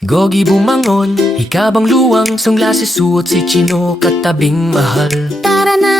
Gogi bumangon, hikabang luwang Sunglasis suot si Chino katabing mahal. Tara na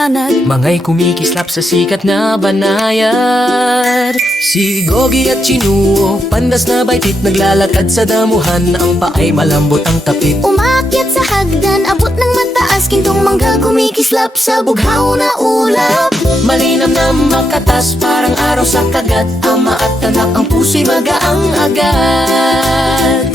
liwanag Mangay kumikislap sa sikat na banayad. Si Gogi at Chino, pandas na baitit Naglalakad sa damuhan, ang paay malambot ang tapit. Umakyat sa hagdan, abot ng mataas Kintong mangga kumikislap sa bughaw na ulap. Malinam na makatas, parang araw sa kagat. Ama at anak, ang puso'y magaang agad.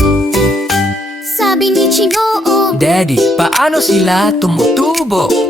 Sabi ni Chinoo Daddy, paano sila tumutubo?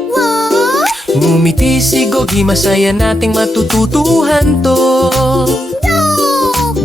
Ngumiti si Gogi, masaya nating matututuhan to!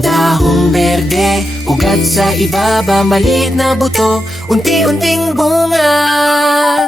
Dahong berde, ugat sa ibaba, maliit na buto, unti-unting bunga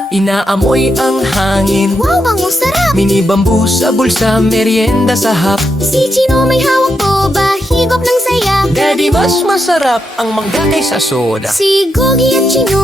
Inaamoy ang hangin, Wow, bango sarap! mini bambu sa bulsa, merienda sa hap Si Chino may hawak po ba? Higop ng saya Daddy, mas masarap ang mangga kaysa soda Si Gogi at Chino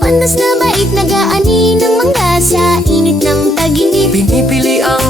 Pandas na bait nagaani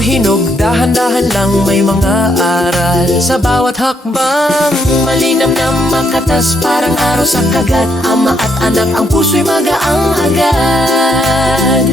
hinog, dahan-dahan lang may mga aral. Sa bawat hakbang, malinam na makatas Parang araw sa kagat, ama at anak Ang puso'y magaang agad.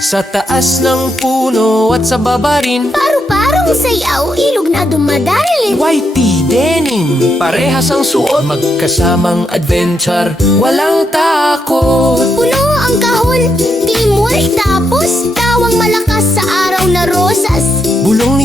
Sa taas ng puno at sa baba rin Paru-parong sayaw, ilog na dumadalin. White tea, denim, parehas ang suot. Magkasamang adventure, walang takot. Puno ang kahon,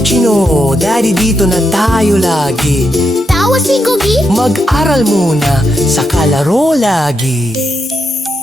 Chino, daddy dito na tayo lagi. Tawa si Gogi, Mag-aral muna sa kalaro lagi.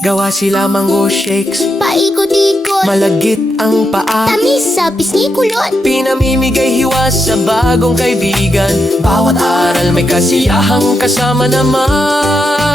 Gawa sila mango shakes. Paikot-ikot Malagit ang paa. Tamis sa pisngi kulot. Pinamimigay hiwas sa bagong kaibigan. Bawat aral may kasiyahang kasama naman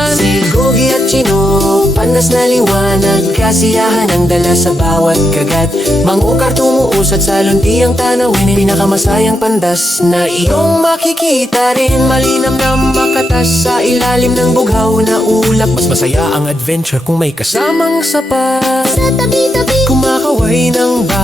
Pandas na liwanag Kasiyahan ang dala sa bawat kagat. Mangukar tumuusad sa luntiang tanawin Pinakamasayang pandas na iyong makikita rin. Malinam na makatas sa ilalim ng bughaw na ulap. Mas masaya ang adventure kung may kasamang sapat. Sa tabi-tabi, Kumakaway ng bahay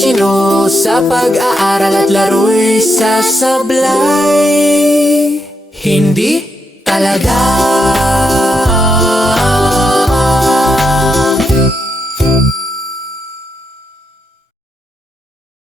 Chino Sa pag-aaral at laro'y sasablay. Hindi talaga